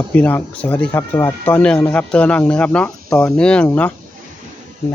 ครับพี่น้องสวัสดีครับสวัสดีต่อเนื่องนะครับเตือนน้องนะครับเนาะต่อเนื่องเนาะ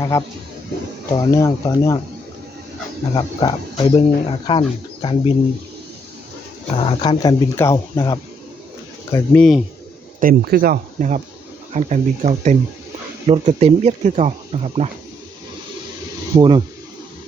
นะครับ ต่อเนื่องต่อเนื่องนะครับกับไปเบิ่งอาคารการบินอาคารการบินเก่านะครับเกิดมีเต็มคือเก่านะครับอาคารการบินเก่าเต็มรถก็เต็มเอียดคือเก่านะครับเนาะโอ้นู่น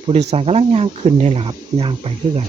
ผู้โดยสารกำลังย่างขึ้นนี่แหละครับย่างไปคือกัน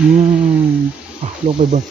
อืมอะลงไปเบิ่ง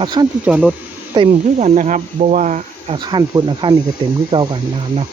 อาคารที่จอดรถเต็มคือกันนะครับเพราะว่าอาคารพุ่นอาคารนี้ก็เต็มคือเก่ากันนะครับเนาะ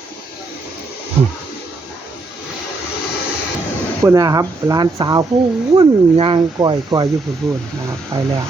พุ่นนะครับร้านสาวผู้วุ่นยางก่อยก่อยอยู่พุ่นพุ่นนะครับไปแล้ว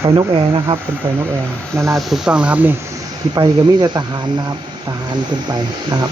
ไปนกแอร์นะครับเป็นไปนกแอร์นานาถูกต้องนะครับนี่ที่ไปก็มีแต่ทหารนะครับทหารเป็นไปนะครับ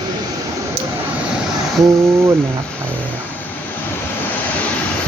พุ่นนะครับไปแล้ว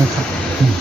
นะครับอืม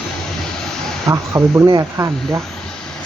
เอาเข้าไปเบิ่งในอาคารเดี๋ยว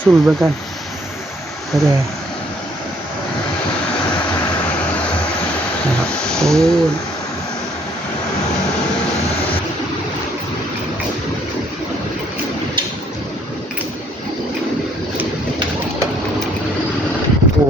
สู้ไปเบิ่งกันก็ได้นะครับโอ้ยโอ้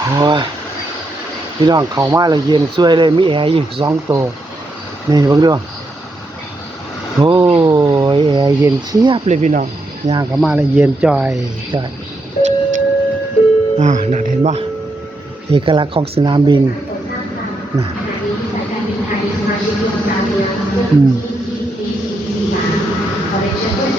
โอ้ยพี่น้องเข้ามาแล้วเย็นช่วยเลยมีแอร์อยู่สองตัวนี่เบิ่งดูโอ้ย แอร์เย็นเชียบเลยพี่น้องย่างเข้ามาแล้วเย็นจ่อยจ่อยอ่าน่าเห็นปะเอกลักษณ์ของสนามบินน่ะอืม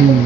อืม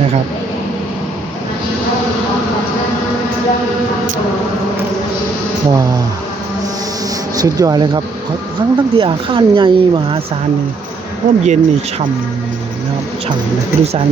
นะครับว้า สุดยอดเลยครับทั้งทั้งที่อาคารใหญ่มหาศาลนี่ร่มเย็นนี่ฉ่ำนะครับฉ่ำเลยผู้โดยสาร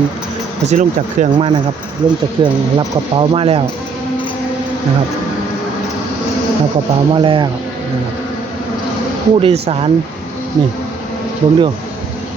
เขาจะลงจากเครื่องมานะครับ ลงจากเครื่องรับกระเป๋ามาแล้วนะครับรับกระเป๋ามาแล้วนะครับผู้โดยสารนี่เบิ่งดู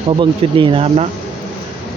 มาเบิ่งจุดนี้นะครับนะ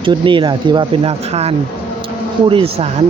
จุดนี้แหละที่ว่าเป็นอาคารผู้โดยสาร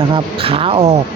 นะครับ ขาออก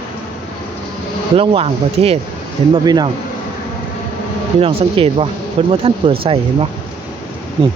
ระหว่างประเทศ เห็นบ่พี่น้อง พี่น้องสังเกตว่าเพิ่นว่าท่านเปิดใส่เห็นบ่นี่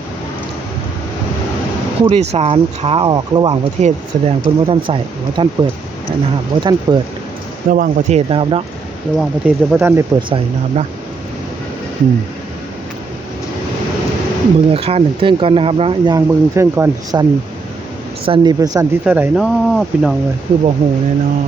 ผู้โดยสารขาออกระหว่างประเทศ แสดงเพิ่นว่าท่านใส่ว่าท่านเปิดนะครับว่าท่านเปิดระหว่างประเทศนะครับเนาะระหว่างประเทศแต่ว่าท่านได้เปิดใส่นะครับนะอืมเบิ่งอาคารหนึ่งเทื่องก่อนนะครับนะยางเบิ่งเทื่องก่อนสันสันนี่เป็นสันที่เท่าไหร่นาะพี่น้องเอ้ยคือบ่ฮู้แน่เนาะ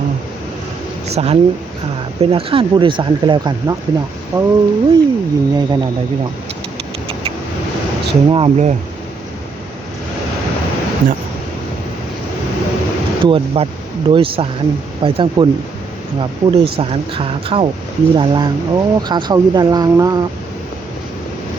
สาร เป็นอาคารผู้โดยสารกันแล้วกันเนาะพี่น้องเอ้ยยิ่งใหญ่ขนาดไหนพี่น้องสวยงามเลยนะตรวจบัตรโดยสารไปทั้งพุ่นนะครับผู้โดยสารขาเข้าอยู่ด้านล่างโอ้ขาเข้าอยู่ด้านล่างเนาะ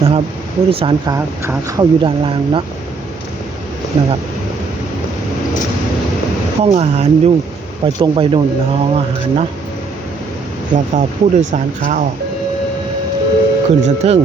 นะครับ ผู้โดยสารขาขาเข้าอยู่ด้านล่างเนาะนะครับ ห้องอาหารอยู่ไปตรงไปโน่นห้องอาหารเนาะ แล้วก็ผู้โดยสารขาออก ขึ้นสะทิง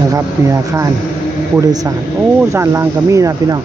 นะครับมีอาคารผู้โดยสาร โอ้สานลางก็มีนะพี่น้อง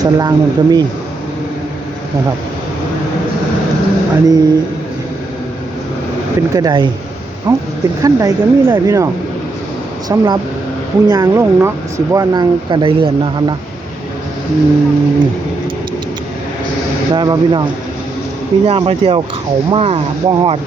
สานลางนั่นก็มีนะครับ อันนี้เป็นกระไดเอ้าเป็นขั้นใดก็มีเลยพี่น้องสำหรับผู้ยางลงเนาะสิบ่านางกระไดเรือนนะครับนะได้ป่ะพี่น้อง พี่ย่างไปเที่ยวเขามาบ่ฮอด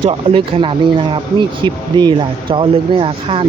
เจาะลึกขนาดนี้นะครับ มีคลิปนี่แหละเจาะลึกในอาคาร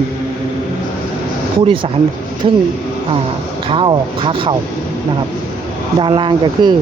ผู้โดยสารทึ่งขาออกขาเข่านะครับ ด้านล่างก็คือ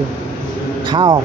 ขาออก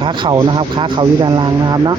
ขาเข่านะครับขาเข่าอยู่ด้านล่างนะครับเนาะ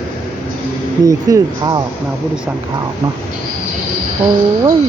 นี่คือขาออกนะผู้โดยสารขาออกเนาะโอ้ย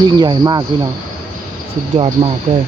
ยิ่งใหญ่มากพี่น้องสุดยอดมากเลย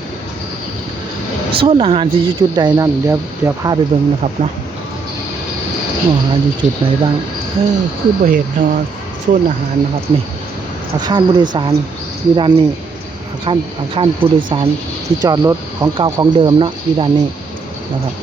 โซนอาหารที่จุดใดนั่นเดี๋ยวเดี๋ยวพาไปเบิ่งนะครับเนาะอาหารอยู่จุดไหนบ้าง เออคือบ่เห็นเนาะโซนอาหารนะครับนี่ อาคารผู้โดยสารอยู่ด้านนี้ อาคารอาคารผู้โดยสารที่จอดรถของเก่าของเดิมเนาะอยู่ด้านนี้นะครับ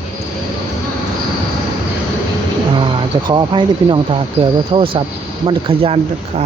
จะขออภัยที่พี่น้องถ้าเกิดว่าโทรศัพท์มันขยันอ่า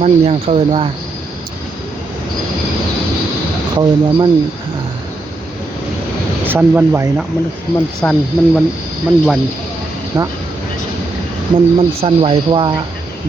มันยังเขาเอินว่า เขาเห็นว่ามัน สั่นวันไหวเนาะมันมันสั่นมันวันมันหวันเนาะมันมันสั่นไหวเพราะว่า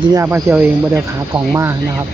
จิญญาพาเที่ยวเองบ่ได้เอาขากล่องมานะครับ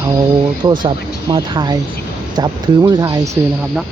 เอาโทรศัพท์มาถ่ายจับถือมือถ่ายซื้อนะครับเนาะ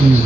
อืม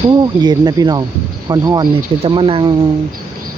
โอ้เย็นนะพี่น้องฮอนๆนี่เป็นจะมานั่ง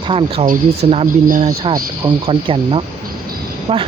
ท่านเขาอยู่สนามบินนานาชาติของขอนแก่นเนาะว่า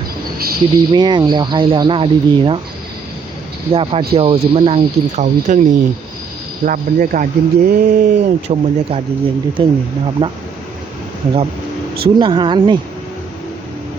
อยู่ดีไม่แห้งแล้วให้แล้วหน้าดีๆเนาะ ยาพาเที่ยวสิมานั่งกินเขาวอยู่เทิงนี้รับบรรยากาศเย็นๆชมบรรยากาศเย็นๆอยู่เทิงนี้นะครับนะนะครับศูนย์อาหารนี่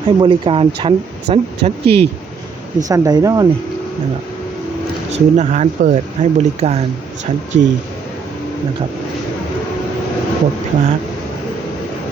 ให้บริการชั้นชั้นชั้นจีที่สั้นใดนาะนี่นะครับศูนย์อาหารเปิดให้บริการชั้นจีนะครับกดพลา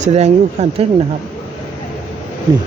แสดงอยุคขั้นทึ่งนะครับนี่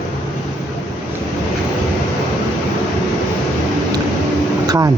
อาคาร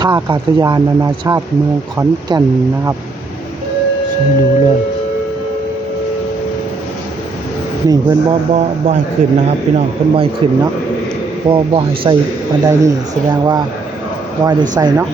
ท่าอากาศยานนานาชาติเมืองขอนแก่นนะครับช่วยดูเลย นี่เพิ่อนบ่บ่บ่ให้ขึ้นนะครับ พี่น้องเพิ่อนบ่ให้ขึ้นเนาะบ่บ่ให้ใส่บันไดนี่แสดงว่าบ่ให้ได้ใส่เนาะ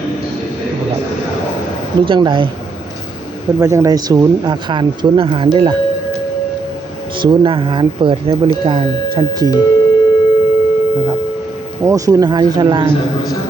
รู้จังใดเพิ่อนว่าจังใดศูนย์อาคารศูนย์อาหารได้ล่ะ ศูนย์อาหารเปิดให้บริการชั้นจี อ้ศูนย์อาหารอยู่ชั้นล่าง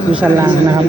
อยู่ชั้นล่างนะครับ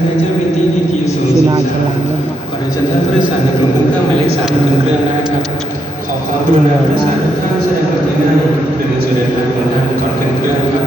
ศูนย์อาหารชั้นล่างเริ่มเนาะขอเรียนเชิญท่านผู้โดยสารในกลุ่มเครื่องหมายเลขสามขึ้นเครื่องนะครับขอความกรุณาผู้โดยสารทุกท่านแสดงบัตรที่นั่งหรือหนังสือเดินทางบนทางก่อนขึ้นเครื่องครับ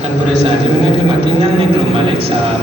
ท่านผู้โดยสารที่ไม่ได้ที่บัตรที่นั่งในกลุ่มหมายเลขสาม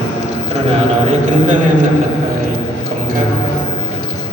กรุณารอเรียกขึ้นเครื่องในลำดับถัดไปขอบคุณครับ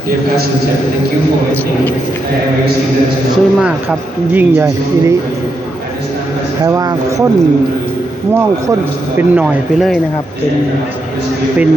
Dear passenger, thank you for waiting. I have received the สวยมากครับยิ่งใหญ่ทีนี้แปลว่าคน มองคนเป็นหน่อยไปเลยนะครับ เป็นเป็น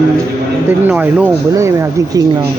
เป็นหน่อยโล่งไปเลยไหมครับ จริงๆแล้ว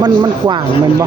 มันมันกว้างแมันบ่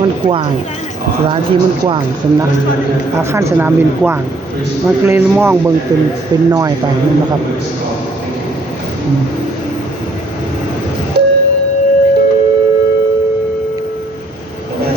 มันกว้างสถานที่มันกว้างสำนักอาคารสนามบินกว้าง มันก็เลยมองเบิ่งเป็นเป็นหน่อยไปนั่นนะครับอืม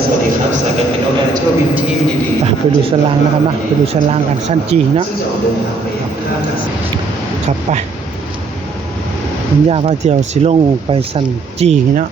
สวัสดีครับสายการบินนกแอร์เที่ยวบินที่ดีอะไปดูชั้นล่างนะครับนะไปดูชั้นล่างกันชั้นจีเนาะ ๆจะออกเดินทางไปยัท่าอากาศครับไปผมยาพาเที่ยวสิลงไปสันจีเนาะ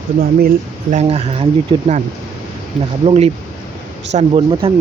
เพิ่นว่ามีแหล่งอาหารอยู่จุดนั้นนะครับ ลงลิฟสั้นบนว่าท่าน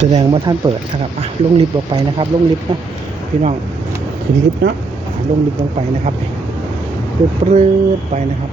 แสดงว่าท่านเปิดนะครับอะลงลิฟต์ออกไปนะครับ ลงลิฟต์นะพี่น้องขึ้นลิฟต์เนาะลงลิฟต์ลงไปนะครับเปรืดๆไปนะครับ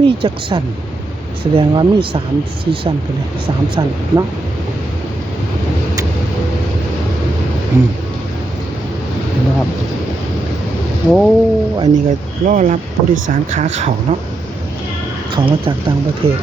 มีจักสันแสดงว่ามีสามซีซันไปเลยสามสันเนาะ อืม เห็นไหมครับ โอ้ อันนี้ก็รอรับผู้โดยสารขาเข่าเนาะ เขามาจากต่างประเทศ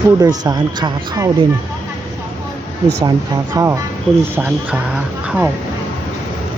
ผู้โดยสารขาเข้าเด่นผู้โดยสารขาเข้า ผู้โดยสารขาเข้า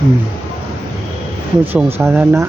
อืมผู้ส่งสาธารณะ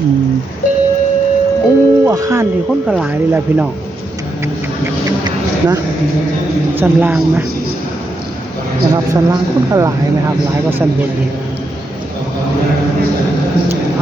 อืมโอ้อาคารที่คนก็หลายเลยแหละพี่น้องนะชั้นล่างนะ นะครับสันล่างคนก็หลายนะครับหลายกว่าสันบนอีกไป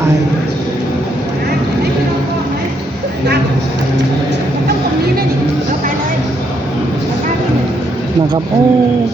นะครับโอ้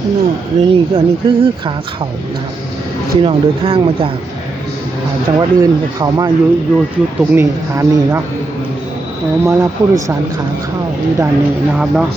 พี่น้องนี่ออันนี้คือคือขาเข่านะครับพี่น้องเดินทางมาจากจังหวัดอื่นเขามาอยู่อยู่อยู่ตรงนี้ฐานนี้เนาะมารับผู้โดยสารขาเข้าอยู่ด้านนี้นะครับเนาะ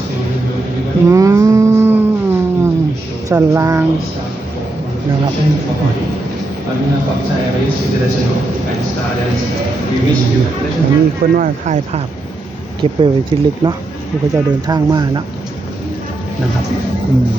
อืม สันล่างนะครับ มีคนว่าถ่ายภาพ เก็บไปไว้ที่ลึกเนาะผู้เขาเจะเดินทางมาเนาะนะครับ อืม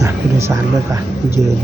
อะผู้โดยสารเลยค่ะยืน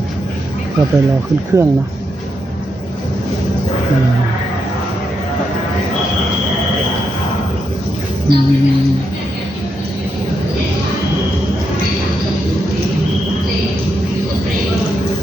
ก็ไปรอขึ้นเครื่องเนาะอืมอืม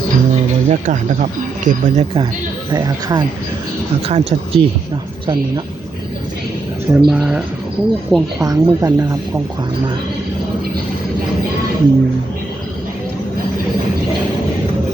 โอ้บ รรยากาศนะครับ เก็บบรรยากาศในอาคารอาคารชัดจีเนาะชั้นนี้เนาะเชิญมาโอ้กวางขวางเหมือนกันนะครับกวางขวางมาอืม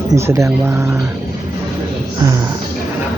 นี่แสดงว่าอ่า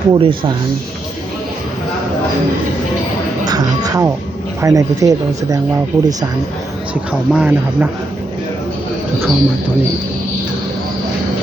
ผู้โดยสารขาเข้าภายในประเทศเราแสดงว่าผู้โดยสารสิเข้ามานะครับนะจะเข้ามาตัวนี้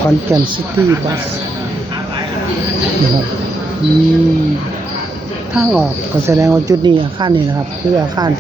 คอนแกนซิตี้บัสนะครับอืมทางออกก็แสดงว่าจุดนี้อาคารนี้นะครับคืออาคาร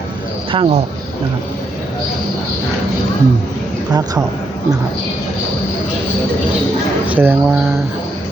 ทางออกนะครับอืมขาเขานะครับ แสดงว่า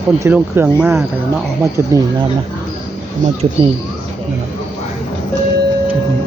คนที่ลงเครื่องมากก็จะมาออกมาจุดนี้นะครับนะมาจุดนี้นะครับจุดนี้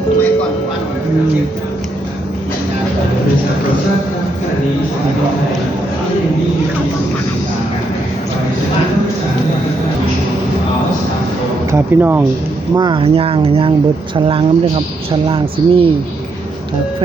อืม บริษัทโปรดทราบครับขณะนี้สถานีรถไฟที่ยังมีอยู่ที่สื่อสารไปสถานีรถไฟสายนี้เอาพี่น้องมาย่างย่างเบิดชั้นล่างน้ำด้อครับชั้นล่างสิมีกาแฟ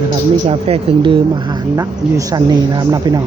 นะครับมีกาแฟเครื่องดื่มอาหารนะอยู่ชั้นนี้นะครับนะพี่น้อง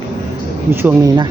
อยู่ช่วงนี้นะ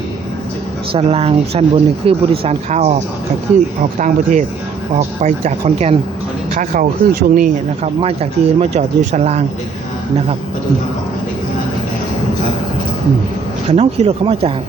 ชั้นล่างชั้นบนนี่คือผู้โดยสารขาออกก็คือออกต่างประเทศออกไปจากขอนแก่นขาเขาคือช่วงนี้นะครับ มาจากที่อื่นมาจอดอยู่ชั้นล่างนะครับ อืมคันเฮาขี่รถเข้ามาจาก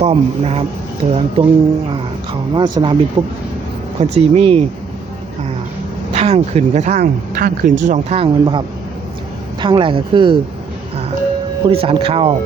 ป้อมนะครับตรงตรงอ่าเขามาสนามบินปุ๊บเพิ่นสิมีอ่าทางขึ้นกับทางทางขึ้นสองทางม่นบ่ครับทางแรกก็คืออผู้โดยสารเข้าออก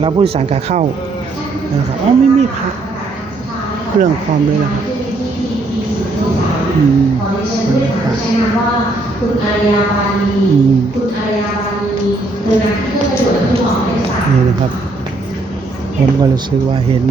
แล้วผู้โดยสารขาเข้านะครับอ๋อไม่มีพักเครื่องความเลยนะครับ อืมบรรยากาศใช้นามว่าคุณอารยาบาลีคุณอารยาบาลีเธอนักที่เพื่อประโยชน์และผู้หวังได้สานี่นะครับผมก็รู้สึกว่าเห็น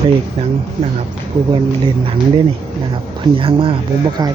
พระเอกหนังนะครับผู้เพิ่อนเล่นหนังได้นี่นะครับเพิ่นยังมากผมบ่กล้า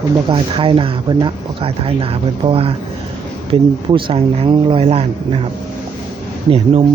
ผมบ่กล้าทายหนาเพิ่นนะบ่กล้าทายหนาเพิ่นเพราะว่าเป็นผู้สร้างหนังร้อยล้านนะครับ เนี่ยหนม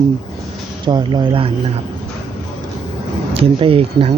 จอยร้อยล้านนะครับ เห็นพระเอกหนัง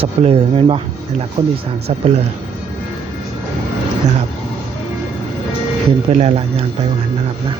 สับเปลือแม่นบ่นั่นล่ะคนที่สางสับเปลือนะครับเห็นเพื่อนหลายๆอย่างไปวันนะครับนะ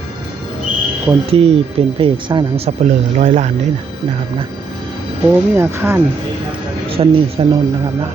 คนที่เป็นพระเอกสร้างหนังสับเปลือร้อยล้านด้วยนะนะครับนะโอ้มีอาคารชนนีสนนนะครับนะ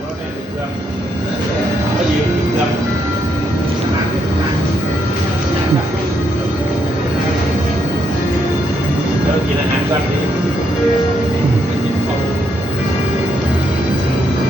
กินอาหารก่อน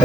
ม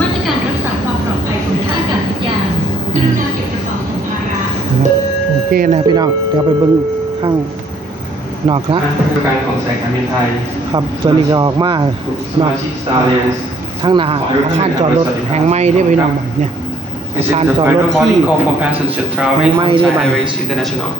มาตรการรักษาความปลอดภัยของท่าอากาศยานกรุณาเก็บกระเป๋าสัมภาระนะครับโอเคนะพี่น้องเดี๋ยวไปเบิ่งข้างนอกนะทางการของสายการบินไทย ครับตัวนี้ก็ออกมาสนอมากชิก Star Alliance ทั้งหน้าอาคารจอดรถแห่งใหม่ได้อพี่น้องบัดเนี่ยอา This is คาร the จอดรถ final ที่ boarding call for passengers traveling May on Mai Thai dia, Bang. Airways International.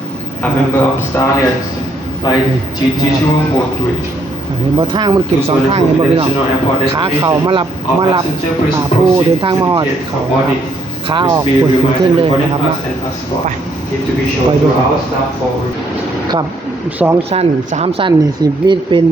A member of Star Alliance flight GT243. เห็นบ่ทางมันเก็บสองทางเห็นบ่พี่น้องขาเข่ามารับมารับอ่าผู้เดินทางมาฮอดเขานะครับขาออกปวดขึ้นเครื่องเลยนะครับนะไปไปดูครับครับสองสั้นสามสั้นนี่สิมีเป็น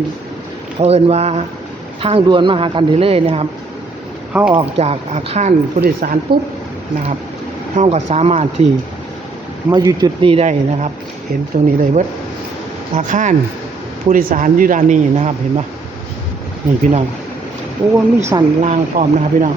เขาเอินว่า ทางด่วนมาหากันได้เลยนะครับเขาออกจากอาคารผู้โดยสารปุ๊บนะครับเขาก็สามารถที่มาอยู่จุดนี้ได้นะครับ เห็นตรงนี้เลยเบิดอาคารผู้โดยสารยูดานีนะครับ เห็นปะนี่พี่น้องโอ้มีสันรางพร้อมนะครับพี่น้อง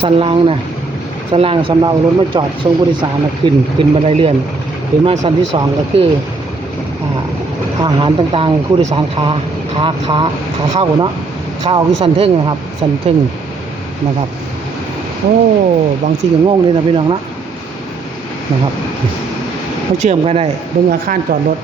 สันรางนะสันรางสำหรับรถมาจอดส่งผู้โดยสารนะขึ้นขึ้นบันไดเลื่อนขึ้นมาสันที่สองก็คืออาอาหารต่างๆผู้โดยสารขา ขาขาขาเข้าเนาะข้าวคือสันเทิงนะครับ สันเทิงนะครับ โอ้บางทีก็งงเลยนะพี่น้องนะนะครับเขาเชื่อมกันได้ เบิ้งอาคารจอดรถ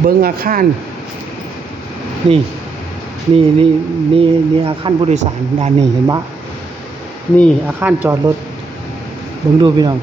เบิ้งอาคารนี่นี่นี่นี่นี่อาคารผู้โดยสารด้านนี้เห็นปะนี่อาคารจอดรถเบิ่งดูพี่น้อง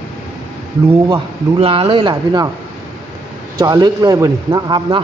รู้ปะรู้ลาเลยแหละพี่น้อง เจาะลึกเลยบ่นี่นะครับเนาะ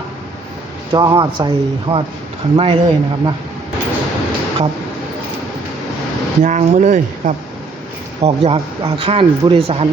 เจาะฮอดใส่ฮอด ข้างในเลยนะครับนะครับยางมาเลยครับ ออกจากอาคารผู้โดยสาร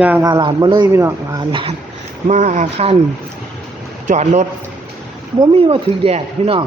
ยางอาลาดมาเลยพี่น้องอาลาดมาอาคารจอดรถบ่มีว่าถึกแดดพี่น้อง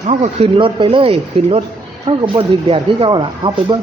เขาก็ขึ้นรถไปเลยขึ้นรถเขาก็บ่ถึกแดดคือเก่าล่ะเอาไปเบิ่ง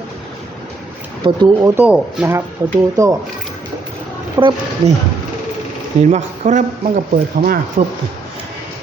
ประตูออโต้นะครับ ประตูออโต้ปึ๊บนี่เห็นปะครับมันก็เปิดเข้ามาปึ๊บ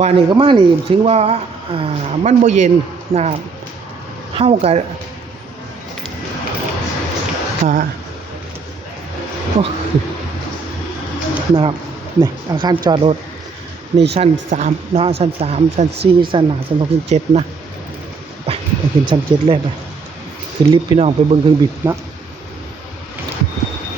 บ้านนี้ก็มานี่ถึงว่าอ่ามันบ่เย็นนะครับเฮาก็อ่าโอ้นะครับนี่อาคารจอดรถนี่ชั้นสามเนาะชั้นสามชั้นสี่ชั้นห้าชั้นหกชั้นเจ็ดนะไปไปขึ้นชั้นเจ็ดเลยไปขึ้นลิฟต์พี่น้องไปเบิ่งเครื่องบินนะ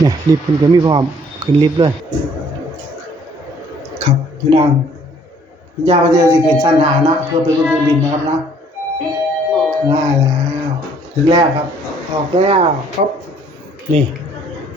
เนี่ยลิฟต์มันก็มีพร้อมขึ้นลิฟต์เลย ครับพี่น้องพี่ยาประเดี๋ยสิขึ้นชั้นหานะเพื่อไปเบิ่งเครื่องบินนะครับนะง่ายแล้ว ถึงแล้วครับ ออกแล้วครับนี่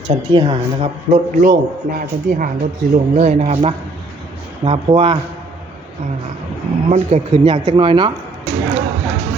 ชั้นที่หานะครับรถโล่งนะชั้นที่หารถสีโล่งเลยนะครับนะนะเพราะว่าอ่ามันเกิดขึ้นยากจักหน่อยเนาะ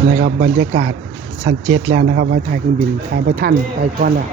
นะครับบรรยากาศชั้นเจ็ดแล้วนะครับไว้ถ่ายเครื่องบินถ่ายไปท่านไปก่อนแล้ว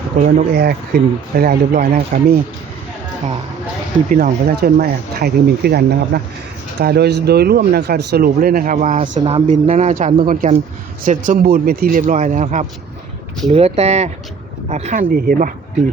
ปรากฏว่านกแอร์ขึ้นไปแล้วเรียบร้อยนะครับมีอ่า มีพี่น้องประชาชนมาแอบถ่ายเครื่องบินขึ้นกันนะครับนะก็โดยโดยร่วมนะครับสรุปเลยนะครับ ว่าสนามบินนานาชาติเมืองขอนแก่นเสร็จสมบูรณ์เป็นที่เรียบร้อยแล้วครับ เหลือแต่อาคารที่เห็นป่ะที่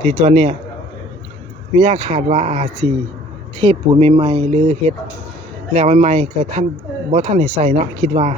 ที่ตัวเนี้ยวิทยาขาดว่าอาซีเทปูนใหม่ๆหรือเฮ็ดแล้วใหม่ๆก็ท่านบ่ท่านให้ใส่เนาะคิดว่า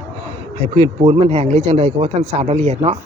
ให้พื้นปูนมันแห้งหรือจังใดก็ว่าท่านสาดรายละเอียดเนาะ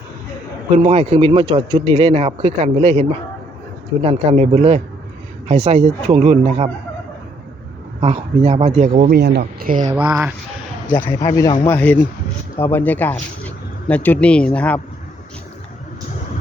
เพิ่นบ่ให้เครื่องบินมาจอดจุดนี้เลยนะครับ คือกันไปเลยเห็นป่ะจุดนั้นกันไว้เบิดเลย ให้ใส่ช่วงรุ่นนะครับเอาวิญญาณบาเตียก็บ่มีหยังดอกแค่ว่า อยากให้พาพี่น้องมาเห็นว่าบรรยากาศณจุดนี้นะครับ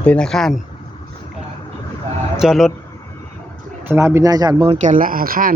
เป็นอาคารจอดรถสนามบินนานาชาติเมืองขอนแก่นและอาคาร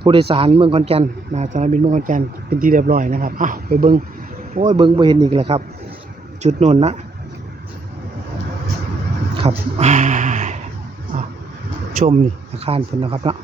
ผู้โดยสารเมืองขอนแก่นนะสนามบินเมืองขอนแก่นเป็นที่เรียบร้อยนะครับอ้าวไปเบิงโอ้ยเบิงไปเห็นอีกแล้วครับ จุดนนนะครับอ่า ชมนี่อาคารเพิ่นนะครับเนาะ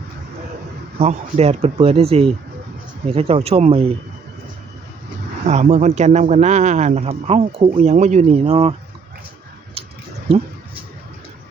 เอาแดดเปิดๆนี่สินี่เขาเจ้าชมใหม่อ่าเมืองขอนแก่นนำกันหน้านะครับ เอ้าคุอหยังมาอยู่นี่เนาะหึ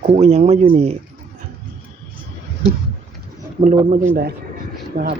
กูอิหยังมาอยู่นี่ มันโลนมาจังไดนะครับ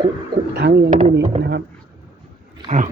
กูกูทั้งยังอยู่นี่นะครับอ้าว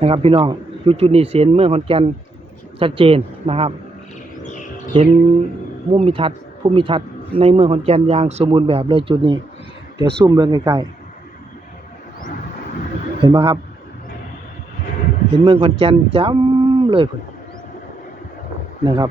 นะครับพี่น้องจุดจุดนี้เสียนเมืองขอนแก่นชัดเจนนะครับ เห็นมุมมิทัศน์ภูมิทัศน์ ในเมืองขอนแก่นอย่างสมบูรณ์แบบเลยจุดนี้ เดี๋ยวซูมเบิ่งใกล้ๆเห็นไหมครับ เห็นเมืองขอนแก่นจำเลยพุ่นนะครับ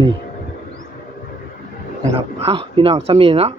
นี่นะครับ เอาพี่น้องสามีเนาะ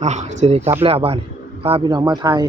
เอาสิริกลับแล้วบ้านพาพี่น้องมาไทย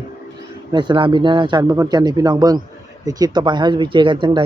ในสนามบินนานาชาติเมืองขอนแก่นในพี่น้องเบิ้งในคลิปต่อไปเขาจะไปเจอกันจังใด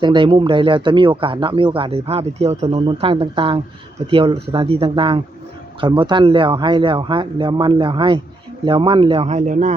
จังใดมุมใดแล้วจะมีโอกาสเนาะมีโอกาสได้พาไปเที่ยวถนนหนทางต่าง ๆ ไปเที่ยวสถานที่ต่างๆขันบ่ท่านแล้วให้แล้วให้แล้วมันแล้วให้ แล้วมันแล้วให้แล้วหน้า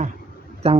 จัง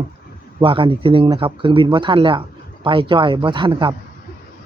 ว่ากันอีกทีหนึงนะครับเครื่องบินบ่ท่านแล้ว ไปจ้อยบ่ท่านครับ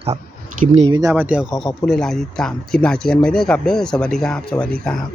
ครับคลิปนี้วิญญาณบาเตียวขอขอบคุณหลายๆที่ตามคลิปหน้าเจอกันใหม่เด้อครับเด้อสวัสดีครับ สวัสดีครับ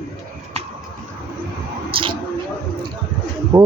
โอ้